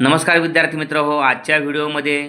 नमस्कार विद्यार्थी मित्र हो आजच्या व्हिडिओमध्ये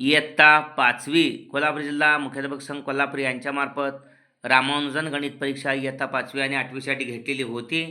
इयत्ता पाचवी कोल्हापूर जिल्हा मुख्याध्यापक संघ कोल्हापूर यांच्यामार्फत रामानुजन गणित परीक्षा इयत्ता पाचवी आणि आठवीसाठी घेतलेली होती.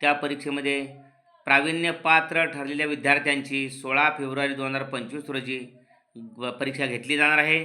त्या परीक्षेमध्ये प्रावीण्य पात्र ठरलेल्या विद्यार्थ्यांची सोळा फेब्रुवारी दोन हजार पंचवीस रोजी परीक्षा घेतली जाणार आहे.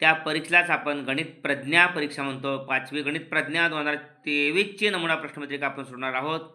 त्या परीक्षेलाच आपण गणित प्रज्ञा परीक्षा म्हणतो. पाचवी गणित प्रज्ञा दोन हजार तेवीसची नमुना प्रश्नपत्रिका आपण सोडणार आहोत.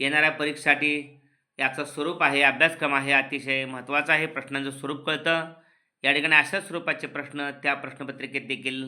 येणाऱ्या परीक्षेसाठी याचं स्वरूप आहे अभ्यासक्रम आहे अतिशय महत्त्वाचा आहे. प्रश्नांचं स्वरूप कळतं. या ठिकाणी अशा स्वरूपाचे प्रश्न त्या प्रश्नपत्रिकेत देखील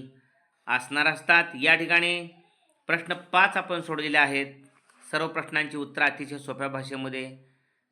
असणार असतात. या ठिकाणी प्रश्न पाच आपण सोडलेले आहेत. सर्व प्रश्नांची उत्तरं अतिशय सोप्या भाषेमध्ये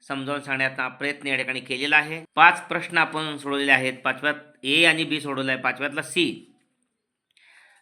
समजावून सांगण्याचा प्रयत्न या ठिकाणी केलेला आहे. पाच प्रश्न आपण सोडवलेले आहेत. पाचव्यात ए आणि बी सोडवलं आहे पाचव्यातला सी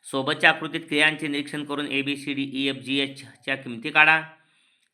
सोबतच्या आकृतीत क्रियांचे निरीक्षण करून A B C D E F G एचच्या किमती काढा.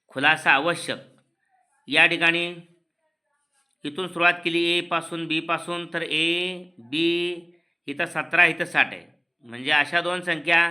खुलासा आवश्यक या ठिकाणी इथून सुरुवात केली ए पासून बी पासून तर ए बी इथं सतरा इथं साठ आहे. म्हणजे अशा दोन संख्या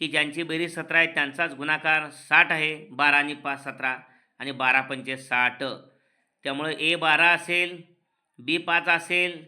की ज्यांची बेरीज सतरा आहे त्यांचाच गुणाकार साठ आहे. बारा आणि पाच सतरा आणि बारा पंचे साठ. त्यामुळे ए बारा असेल बी पाच असेल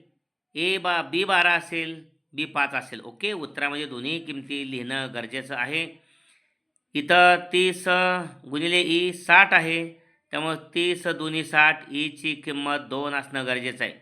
ए बा बी बारा असेल बी पाच असेल. ओके? उत्तरामध्ये दोन्ही किमती लिहिणं गरजेचं आहे. इथं तीस गुणिले ई साठ आहे. त्यामुळे तीस दोन्ही साठ ईची किंमत दोन असणं गरजेचं आहे.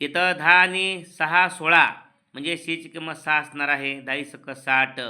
इथं दहा आणि सहा सोळा म्हणजे सीची किंमत सहा असणार आहे. दहा सक साठ.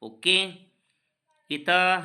ओके. इथं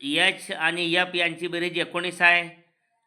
यच आणि यप यांची बेरीज एकोणीस आहे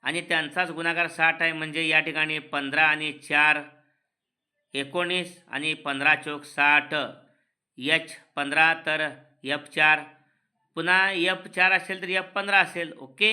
आणि त्यांचाच गुणाकार साठ आहे. म्हणजे या ठिकाणी पंधरा आणि चार एकोणीस आणि पंधरा चौक साठ. यच पंधरा तर यप चार. पुन्हा एफ चार असेल तर एफ पंधरा असेल ओके?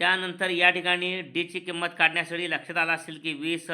त्यानंतर या ठिकाणी डीची किंमत काढण्यासाठी लक्षात आलं असेल की वीस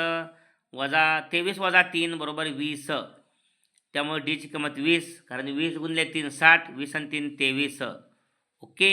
वजा तेवीस वजा तीन बरोबर वीस. त्यामुळे डीची किंमत वीस कारण वीस गुणले तीन साठ वीस आणि तीन तेवीस. ओके?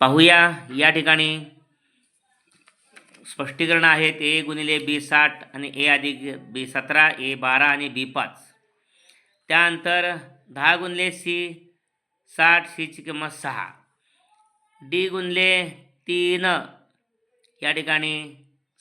पाहूया या ठिकाणी स्पष्टीकरण आहेत. ए गुणिले बी साठ आणि ए अधिक बी सतरा ए बारा आणि बी पाच. त्यानंतर दहा गुणले सी साठ सीची किंमत सहा. डी गुणले तीन या ठिकाणी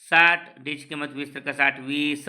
साठ डीची किंमत वीस तर साठ वीस.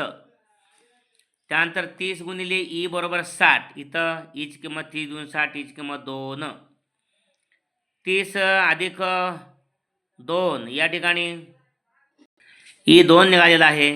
त्यानंतर तीस गुणिले ई बरोबर साठ इथं ईची किंमत तीस दोन साठ ईची किंमत दोन. तीस अधिक दोन या ठिकाणी ई दोन निघालेला आहे.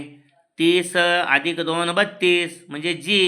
तीस अधिक दोन बत्तीस म्हणजे जी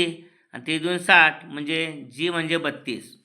आणि ते दोन साठ म्हणजे जी म्हणजे बत्तीस.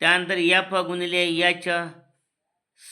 त्यानंतर यफ गुणिले यच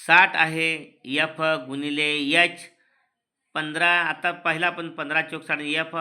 साठ आहे. यफ गुणिले यच पंधरा आता पहिला पण पंधरा चौक साठ यफ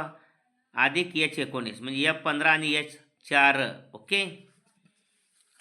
अधिक एच एकोणीस म्हणजे एफ पंधरा आणि एच चार ओके?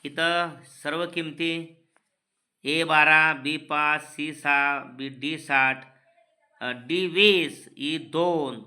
इथं सर्व किमती ए बारा बी पाच सी सहा बी डी साठ डी वीस ई दोन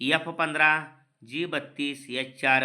एफ पंधरा जी बत्तीस एच चार.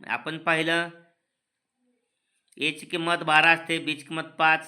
आपण पाहिलं एची किंमत बारा असते बीची किंमत पाच.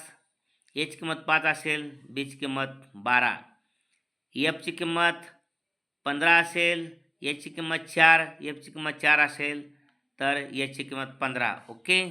एची किंमत पाच असेल बीची किंमत बारा. एफची किंमत पंधरा असेल याची किंमत चार एफची किंमत चार असेल तर याची किंमत पंधरा. ओके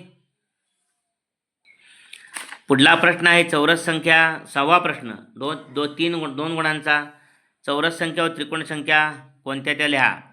पुढला प्रश्न आहे चौरस संख्या सहावा प्रश्न. दोन दो तीन गुण दोन गुणांचा. चौरस संख्या व त्रिकोण संख्या कोणत्या त्या लिहा?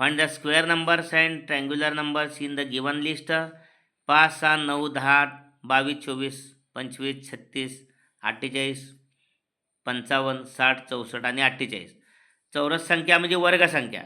Find the square numbers and triangular numbers in the given list पाच सहा नऊ दहा बावीस चोवीस पंचवीस छत्तीस अठ्ठेचाळीस पंचावन्न साठ चौसष्ट आणि अठ्ठेचाळीस. चौरस संख्या म्हणजे वर्गसंख्या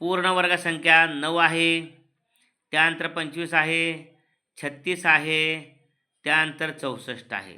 पूर्ण वर्गसंख्या नऊ आहे त्यानंतर पंचवीस आहे छत्तीस आहे त्यानंतर चौसष्ट आहे.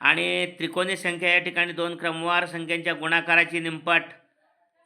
आणि त्रिकोणी संख्या या ठिकाणी दोन क्रमवार संख्यांच्या गुणाकाराची निंपट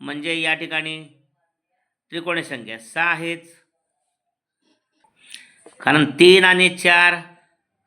म्हणजे या ठिकाणी त्रिकोणी संख्या सहा आहेच कारण तीन आणि चार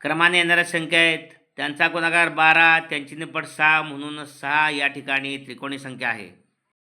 क्रमाने येणाऱ्या संख्या आहेत. त्यांचा गुणाकार बारा त्यांची निपट सहा म्हणून सहा या ठिकाणी त्रिकोणी संख्या आहे.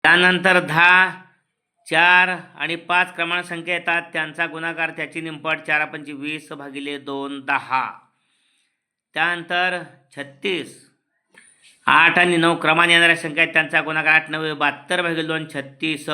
त्यानंतर दहा चार आणि पाच क्रमांक संख्या येतात. त्यांचा गुणाकार त्याची निंपट चार पंचे वीस भागिले दोन दहा. त्यानंतर छत्तीस आठ आणि नऊ क्रमाने येणाऱ्या संख्या आहेत. त्यांचा गुणाकार आठ नव्वे बहात्तर भागिले दोन छत्तीस.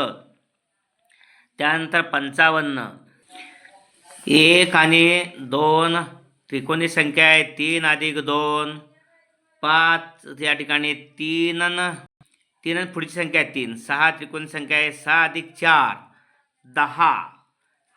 त्यानंतर पंचावन्न. एक आणि दोन. त्रिकोणी संख्या आहे तीन अधिक दोन. पाच या ठिकाणी तीन तीन पुढची संख्या आहे तीन. सहा त्रिकोणी संख्या आहे सहा अधिक चार. दहा.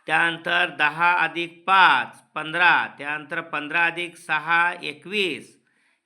त्यानंतर दहा अधिक पाच पंधरा. त्यानंतर पंधरा अधिक सहा एकवीस.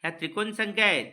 ह्या त्रिकोणी संख्या आहेत.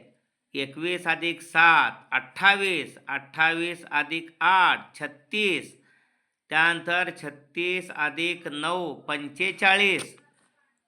एकवीस अधिक सात अठ्ठावीस. अठ्ठावीस अधिक आठ छत्तीस. त्यानंतर छत्तीस अधिक नऊ पंचेचाळीस.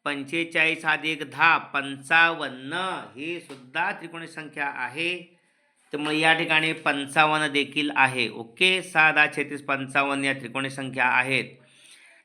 पंचेचाळीस अधिक दहा पंचावन्न. ही सुद्धा त्रिकोणी संख्या आहे. त्यामुळे या ठिकाणी पंचावन्न देखील आहे. ओके सहा दहा छत्तीस पंचावन्न या त्रिकोणी संख्या आहेत.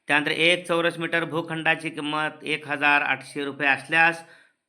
त्यानंतर एक चौरस मीटर भूखंडाची किंमत एक हजार आठशे रुपये असल्यास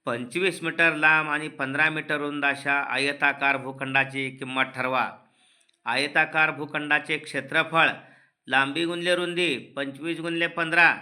पंचवीस मीटर लांब आणि पंधरा मीटर रुंद अशा आयताकार भूखंडाची किंमत ठरवा. आयताकार भूखंडाचे क्षेत्रफळ लांबी गुणले रुंदी पंचवीस गुणले पंधरा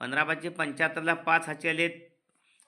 पंधरा पाचशे पंच्याहत्तरला पाच हाचे आले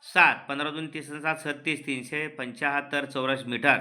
सात पंधरा दोन तीस सात छत्तीस तीनशे पंच्याहत्तर चौरस मीटर.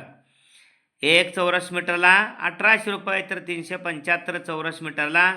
एक चौरस मीटरला अठराशे रुपये तर तीनशे पंच्याहत्तर चौरस मीटरला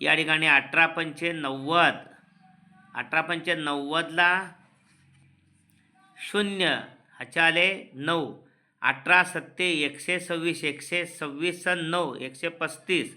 या ठिकाणी अठरा पंचे नव्वद अठरा पंचे नव्वदला शून्य ह्याच्या आले नऊ अठरा सत्ते एकशे सव्वीस एकशे सव्वीस सन नऊ एकशे पस्तीस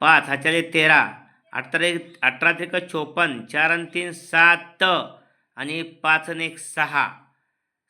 पाच ह्याच्या तेरा अठरा एक अठरा त्रिक चोपन्न चार आणि तीन सात आणि पाच आणि एक सहा.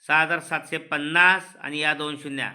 सहा हजार सातशे पन्नास आणि या दोन शून्य.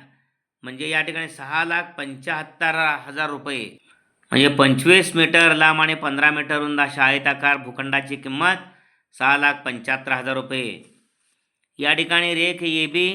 म्हणजे या ठिकाणी सहा लाख पंच्याहत्तर हजार रुपये. म्हणजे पंचवीस मीटर लांब आणि पंधरा मीटर रुंद अशा आयताकार भूखंडाची किंमत सहा लाख पंच्याहत्तर हजार रुपये. या ठिकाणी रेख ए बी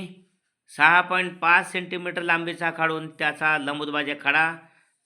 सहा पॉईंट पाच सेंटीमीटर लांबीचा खाडून त्याचा लंबदुभाजक खाडा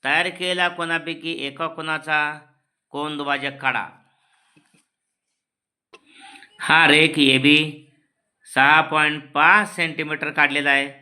तयार केलेल्या कोणापैकी एका कोणाचा कोण दुभाजक काढा. हा रेख ए बी सहा पॉईंट पाच सेंटीमीटर काढलेला आहे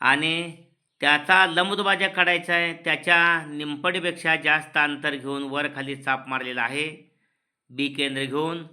आणि त्याचा लंबदुभाजक काढायचा आहे. त्याच्या निंपटीपेक्षा जास्त अंतर घेऊन वर खाली चाप मारलेला आहे. बी केंद्र घेऊन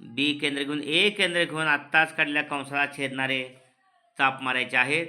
बी केंद्र घेऊन ए केंद्र घेऊन आत्ताच काढलेल्या कंसाला छेदणारे चाप मारायचे आहेत.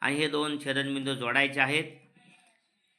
आणि हे दोन छेदनबिंदू जोडायचे आहेत.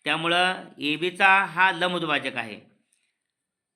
त्यामुळं ए बीचा हा लंबदुभाजक आहे.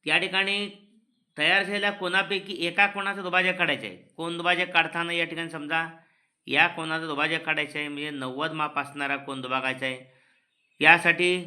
या ठिकाणी तयार झालेल्या कोणापैकी एका कोणाचा दुभाजक काढायचं आहे? कोण दुभाजक काढताना या ठिकाणी समजा या कोणाचा दुभाजक काढायचं आहे? म्हणजे नव्वद माप असणारा कोण दुभागायचा आहे? यासाठी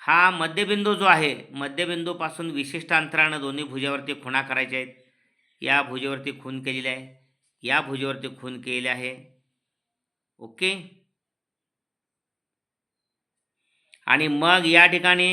हा मध्यबिंदू जो आहे मध्यबिंदूपासून विशिष्ट अंतरानं दोन्ही भुजेवरती खुणा करायच्या आहेत. या भुजेवरती खून केलेली आहे. या भुजेवरती खून केलेली आहे. ओके? आणि मग या ठिकाणी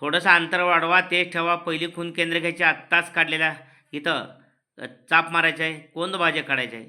थोडंसं अंतर वाढवा तेच ठेवा. पहिली खून केंद्र घ्यायची आत्ताच काढलेल्या इथं चाप मारायचं आहे कोंद भाज्या काढायच्या आहे.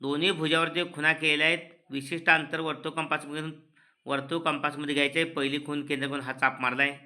दोन्ही भुजावरती खुणा केलेल्या आहेत. विशिष्ट अंतर वर्तुळ कंपासमधून वर्तुळ कंपासमध्ये घ्यायचं आहे. पहिली खून केंद्र घेऊन हा चाप मारला आहे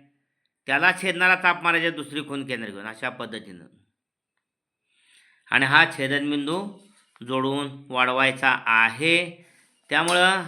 त्याला छेदणारा चाप मारायचा आहे दुसरी खून केंद्र घेऊन अशा पद्धतीनं. आणि हा छेदनबिंदू जोडून वाढवायचा आहे. त्यामुळं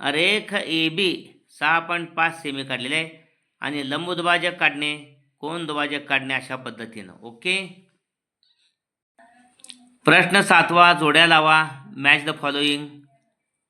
रेख ए बी सहा पॉईंट पाच सेमी काढलेले आहे. आणि लंबदुभाजक काढणे कोण दुभाजक काढणे अशा पद्धतीनं ओके? प्रश्न सातवा जोड्या लावा मॅच द फॉलोईंग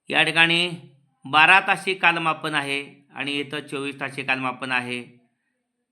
या ठिकाणी बारा ताशी कालमापन आहे आणि इथं चोवीस ताशी कालमापन आहे.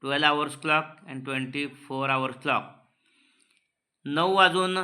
Twelve hours clock and twenty four hours clock नऊ वाजून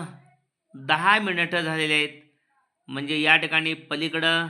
दहा मिनिटं झालेले आहेत. म्हणजे या ठिकाणी पलीकडं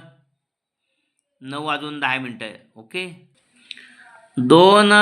नऊ वाजून दहा मिनटं आहे ओके? दोन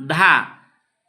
दहा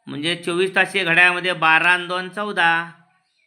म्हणजे चोवीस तासे घड्याळामध्ये बारा आणि दोन चौदा.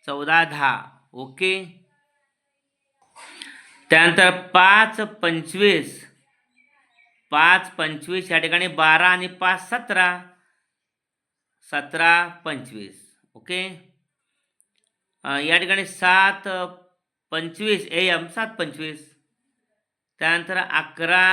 चौदा दहा ओके? त्यानंतर पाच पंचवीस. पाच पंचवीस या ठिकाणी बारा आणि पाच सतरा. सतरा पंचवीस ओके? या ठिकाणी सात पंचवीस ए एम सात पंचवीस. त्यानंतर अकरा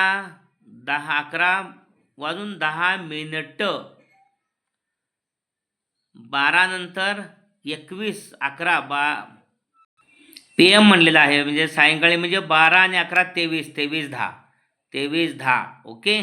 दहा अकरा वाजून दहा मिनिटं. बारानंतर एकवीस अकरा बा पी एम म्हणलेलं आहे. म्हणजे सायंकाळी म्हणजे बारा आणि अकरा तेवीस तेवीस दहा. तेवीस दहा. ओके?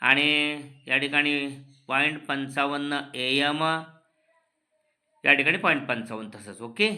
आणि या ठिकाणी पॉईंट पंचावन्न ए एम या ठिकाणी पॉईंट पंचावन्न तसंच. ओके?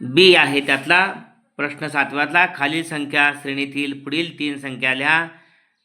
बी आहे त्यातला. प्रश्न सातव्यातला खालील संख्या श्रेणीतील पुढील तीन संख्या लिहा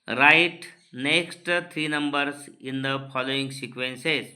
write next three numbers in the following sequences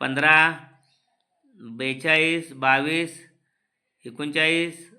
पंधरा बेचाळीस बावीस एकोणचाळीस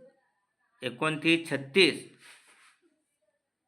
एकोणतीस छत्तीस.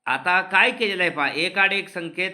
आता काय केलेलं आहे पहा एक आड एक संख्येत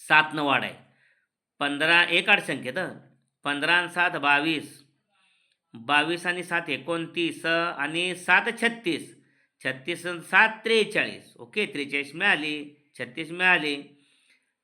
सात नऊ वाढ आहे. पंधरा एक आड संख्येत पंधरा सात बावीस. बावीस आणि सात एकोणतीस आणि सात छत्तीस. छत्तीस आणि सात त्रेचाळीस. ओके त्रेचाळीस मिळाली छत्तीस मिळाली.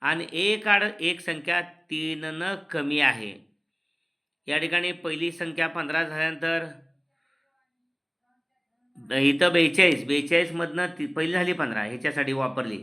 आणि एक आड एक संख्या तीननं कमी आहे. या ठिकाणी पहिली संख्या पंधरा झाल्यानंतर इथं बेचाळीस. बेचाळीसमधनं ती पहिली झाली पंधरा. ह्याच्यासाठी वापरली.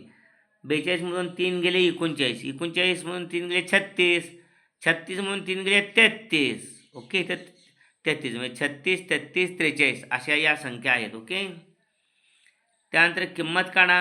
बेचाळीसमधून तीन गेले एकोणचाळीस. एकोणचाळीसमधून तीन गेले छत्तीस. छत्तीसमधून तीन गेले तेहत्तीस ओके तर तेहत्तीस म्हणजे छत्तीस तेहत्तीस त्रेचाळीस अशा या संख्या आहेत ओके? त्यानंतर किंमत काढा.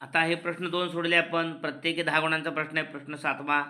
आता हे प्रश्न दोन सोडले आपण. प्रत्येकी दहा गुणांचा प्रश्न आहे. प्रश्न सातवा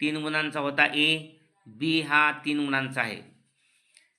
तीन गुणांचा होता ए बी हा तीन गुणांचा आहे.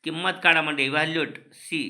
किंमत काढा म्हणजे व्हॅल्यूट सी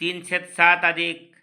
तीन छेद सात अधिक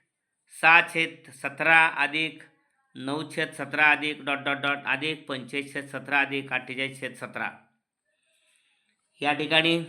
सहा छेद सतरा अधिक नऊ छेद सतरा अधिक डॉट डॉट डॉट अधिक पंचेचाळीस छेद सतरा अधिक अठ्ठेचाळीस छेद सतरा. या ठिकाणी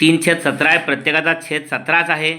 तीन छेद सतरा आहे. प्रत्येकाचा छेद सतराच आहे.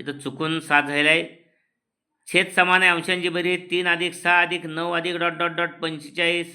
इथं चुकून सात झालेला आहे. छेद समान आहे. अंशांची बरी तीन अधिक सहा अधिक नऊ अधिक डॉट डॉट डॉट पंचेचाळीस.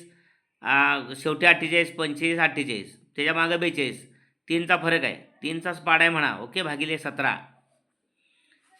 शेवटी अठ्ठेचाळीस पंचेचाळीस अठ्ठेचाळीस. त्याच्या मागं बेचाळीस. तीनचा फरक आहे. तीनचाच पाड आहे म्हणा. ओके भागिले सतरा.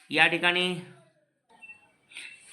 या ठिकाणी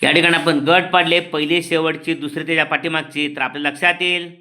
या ठिकाणी आपण गट पाडले. पहिली शेवटची दुसरी त्याच्या पाठीमागची. तर आपल्या लक्षात येईल.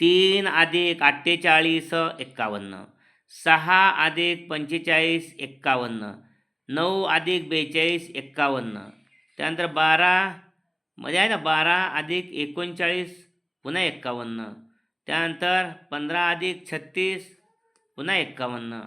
तीन अधिक अठ्ठेचाळीस एक्कावन्न. सहा अधिक पंचेचाळीस एक्कावन्न नऊ अधिक बेचाळीस एक्कावन्न. त्यानंतर बारा मध्ये आहे ना बारा अधिक एकोणचाळीस पुन्हा एक्कावन्न. त्यानंतर पंधरा अधिक छत्तीस पुन्हा एक्कावन्न.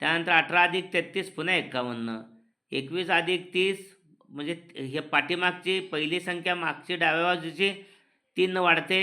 त्यानंतर अठरा अधिक तेहत्तीस पुन्हा एक्कावन्न. एकवीस अधिक तीस म्हणजे हे पाठीमागची पहिली संख्या मागची डाव्या बाजूची तीन वाढते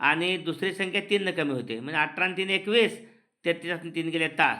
आणि दुसरी संख्या तीननं कमी होते. म्हणजे अठरा आणि तीन एकवीस तेहतीसातनं तीन गेले तास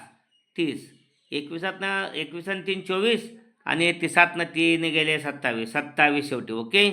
तीस. एकविसातनं एकवीस आणि तीन चोवीस आणि तिसातनं तीन गेले सत्तावीस. सत्तावीस शेवटी ओके?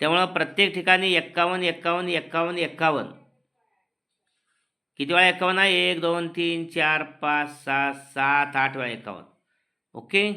त्यामुळं प्रत्येक ठिकाणी एक्कावन्न एक्कावन्न एक्कावन्न एक्कावन्न. किती वेळा एक्कावन्न आहे? एक दोन तीन चार पाच सहा सात आठ वेळा एक्कावन्न. ओके?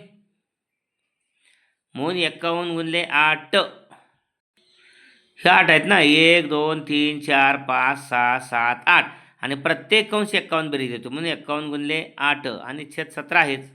म्हणून एक्कावन्न गुणले आठ. हे आठ आहेत ना? एक दोन तीन चार पाच सहा सात आठ. आणि प्रत्येक कंश एक्कावन्न बेरीज येतो म्हणून एक्कावन्न गुणले आठ आणि छेद सतरा आहेच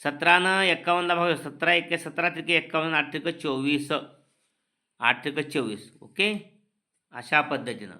सतरानं एक्कावन्नला भाग सतरा एक सतरा त्रिके एक्कावन्न आठ त्रिक चोवीस. आठ त्रिक चोवीस. ओके? अशा पद्धतीनं.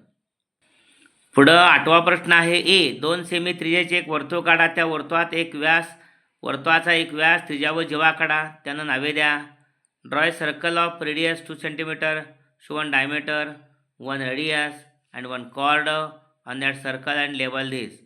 पुढं आठवा प्रश्न आहे ए. दोन सेमी त्रिज्याचे एक वर्तुळ काढा. त्या वर्तुळात एक व्यास वर्तुळाचा एक व्यास त्रिज्या व जेव्हा काढा. त्यांना नावे द्या. Draw circle of radius two centimetre show one diameter one radius and one chord on that circle and label this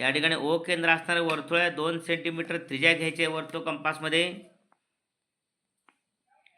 या ठिकाणी ओ केंद्र असणारे वर्तुळ आहे. दोन सेंटीमीटर त्रिज्या घ्यायचे वर्तुळ कंपासमध्ये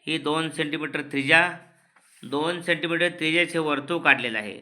ही दोन सेंटीमीटर त्रिज्या दोन सेंटीमीटर त्रिज्याचे वर्तुळ काढलेलं आहे.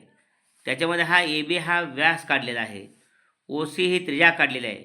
त्याच्यामध्ये हा ए बी हा व्यास काढलेला आहे. ओ सी ही त्रिज्या काढलेली आहे.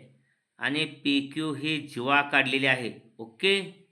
आणि पी क्यू ही जीवा काढलेली आहे. ओके?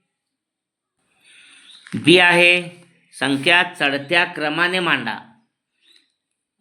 बी आहे. संख्या चढत्या क्रमाने मांडा.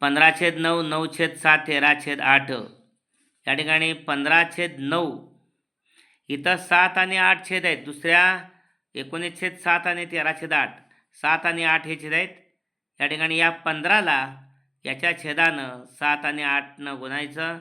पंधरा छेद नऊ नऊ छेद सात तेरा छेद आठ. या ठिकाणी पंधरा छेद नऊ. इथं सात आणि आठ छेद आहेत. दुसऱ्या एकोणीस छेद सात आणि तेरा छेद आठ. सात आणि आठ हे छेद आहेत. या ठिकाणी या पंधराला याच्या छेदानं सात आणि आठनं गुणायचं.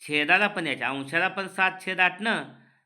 छेदाला पण याच्या. अंशाला पण सात छेद आठनं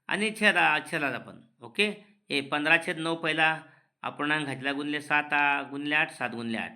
आणि छेदा छेदाला पण. ओके? हे पंधरा छेद नऊ पहिला. अपूर्णांक घातला गुणले सात आ गुणले आठ सात गुणले आठ.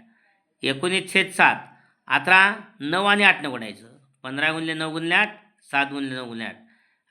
एकोणीस छेद सात. आता नऊ आणि आठनं गुणायचं पंधरा गुणले नऊ गुणले आठ सात गुणले नऊ गुणले आठ.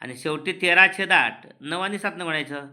आणि शेवटी तेरा छेद आठ नऊ आणि सातनं गुणायचं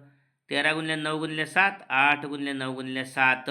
तेरा गुणले नऊ गुणले सात आठ गुणले नऊ गुणले सात.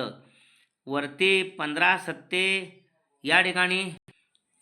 वरती पंधरा सत्ते या ठिकाणी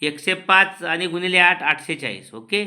एकशे पाच आणि गुणिले आठ आठशे चाळीस. ओके?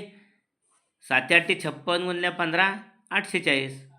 सातते आठ ते छप्पन गुणले पंधरा आठशे चाळीस.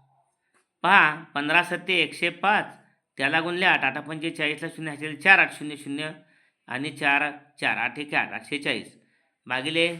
पहा पंधरा सत्ते एकशे पाच. त्याला गुणले आठ. आठ पंचेचाळीसला शून्य असेल चार आठ शून्य शून्य. आणि चार चार आठ एक आठ आठशे चाळीस भागिले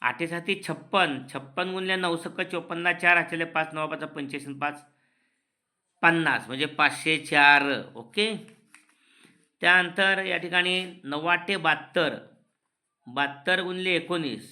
आठे साती छप्पन छप्पन गुणल्या नऊ सक्क चोपन्न चार असेल पाच नऊ पाच पंचेचाळीस पाच. पन्नास म्हणजे पाचशे चार. ओके? त्यानंतर या ठिकाणी नव्वद बहात्तर बहात्तर गुणले एकोणीस.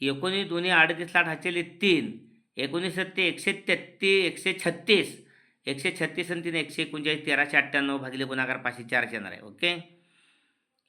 एकोणीस दोन्ही अडतीस लाट हाचेले तीन. एकोणीस सत्ते एकशे तेहत्तीस एकशे छत्तीस. एकशे छत्तीस आणि तीन एकशे एकोणचाळीस तेराशे अठ्ठ्याण्णव भागिले गुणाकार पाचशे चारशे येणार आहे. ओके?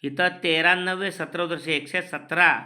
इथं तेरानव्वे सतरा वर्षे एकशे सतरा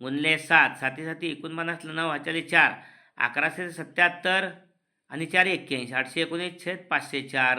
गुणले सात साती साती एकोणपन्नास नऊ हाचाले चार अकराशे सत्याहत्तर आणि चार एक्क्याऐंशी आठशे एकोणीस छेद पाचशे चार.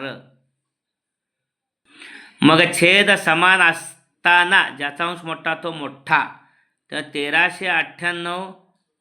मग छेद समान असताना ज्याचा अंश मोठा तो मोठा. तर तेराशे अठ्ठ्याण्णव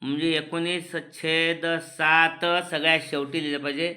म्हणजे एकोणीस छेद सात सगळ्यात शेवटी लिहिलं पाहिजे.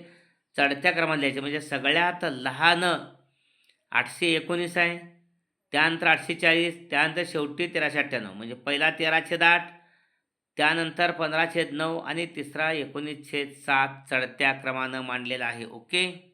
चढत्या क्रमात लिहायचे म्हणजे सगळ्यात लहान आठशे एकोणीस आहे. त्यानंतर आठशे चाळीस त्यानंतर शेवटी तेराशे अठ्ठ्याण्णव. म्हणजे पहिला तेरा छेद आठ त्यानंतर पंधरा छेद नऊ आणि तिसरा एकोणीस छेद सात चढत्या क्रमानं मांडलेला आहे. ओके?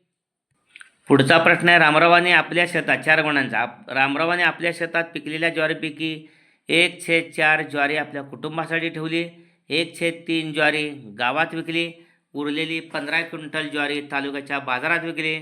पुढचा प्रश्न आहे रामरावाने आपल्या शेतात चार गुणांचा. आप रामरावाने आपल्या शेतात पिकलेल्या ज्वारीपैकी एक छेद चार ज्वारी आपल्या कुटुंबासाठी ठेवली एक छेद तीन ज्वारी गावात विकली उरलेली पंधरा क्विंटल ज्वारी तालुक्याच्या बाजारात विकली.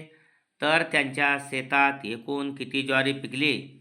तर त्यांच्या शेतात एकूण किती ज्वारी पिकली?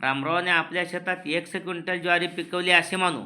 रामरावाने आपल्या शेतात एकशे क्विंटल ज्वारी पिकवली असे मानू.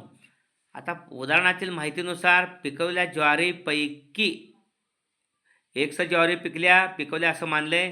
आता उदाहरणातील माहितीनुसार पिकवल्या ज्वारीपैकी एकशे ज्वारी पिकल्या पिकवल्या असं मानले.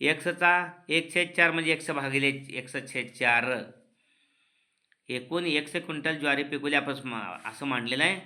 एकशेचा एक छेद चार म्हणजे एकशे भागिले एकशे छेद चार. एकूण एकशे क्विंटल ज्वारी पिकवल्यापासून असं मांडलेलं आहे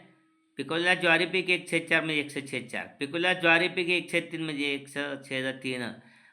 पिकवलेल्या ज्वारीपैकी एक छेद चार म्हणजे एकशे छेद चार. पिकवल्या ज्वारीपैकी एक छेद तीन म्हणजे एकशे छेद तीन.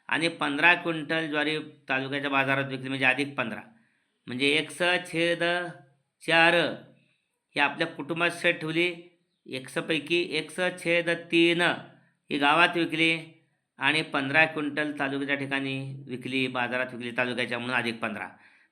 आणि पंधरा क्विंटल ज्वारी तालुक्याच्या बाजारात विकली म्हणजे अधिक पंधरा. म्हणजे एकशे छेद चार ही आपल्या कुटुंबात सेट ठेवली. एकशेपैकी एकशे छेद तीन ही गावात विकली आणि पंधरा क्विंटल तालुक्याच्या ठिकाणी विकली बाजारात विकली तालुक्याच्या म्हणून अधिक पंधरा.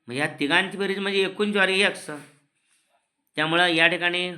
मग ह्या तिघांची बेरीज म्हणजे एकूण ज्वारी एकस. त्यामुळं या ठिकाणी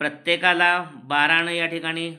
प्रत्येकाला बारानं या ठिकाणी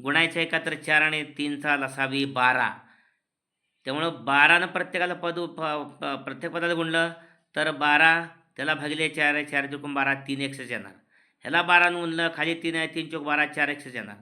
गुणायचं आहे का तर चार आणि तीनचा लसावी बारा. त्यामुळं बारानं प्रत्येकाला पद प- प- प्रत्येक पदाला गुणलं तर बारा त्याला भागिले चार आहे चार चुकून बारा तीन एकशेच येणार. ह्याला बारानं गुणलं खाली तीन आहे तीन चौक बारा चार एकशेच येणार.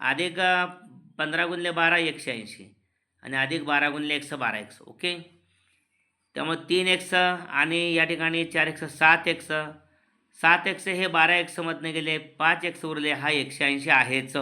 अधिक पंधरा गुणले बारा एकशे ऐंशी. आणि अधिक बारा गुणले एकशे बारा एक्स ओके? त्यामुळे तीन एक्स आणि या ठिकाणी चार एक्स सात एक्स सात एक्स हे बारा एकसमधनं गेले पाच एक्स उरले हा एकशे ऐंशी आहेच.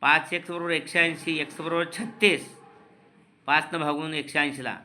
पाच एक्स बरोबर एकशे ऐंशी एक्स बरोबर छत्तीस. पाचनं भागून एकशे ऐंशीला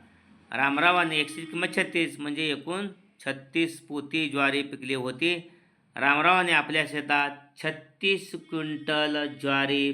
रामरावाने एकशेची किंमत छत्तीस म्हणजे एकूण छत्तीस पोती ज्वारी पिकली होती. रामरावाने आपल्या शेतात छत्तीस क्विंटल ज्वारी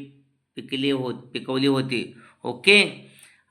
पिकली होत पिकवली होती. ओके?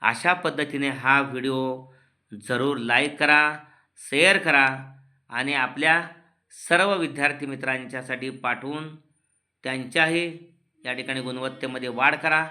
अशा पद्धतीने हा व्हिडिओ जरूर लाईक करा शेअर करा आणि आपल्या सर्व विद्यार्थी मित्रांच्यासाठी पाठवून त्यांच्याही या ठिकाणी गुणवत्तेमध्ये वाढ करा.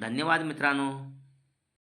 धन्यवाद मित्रांनो.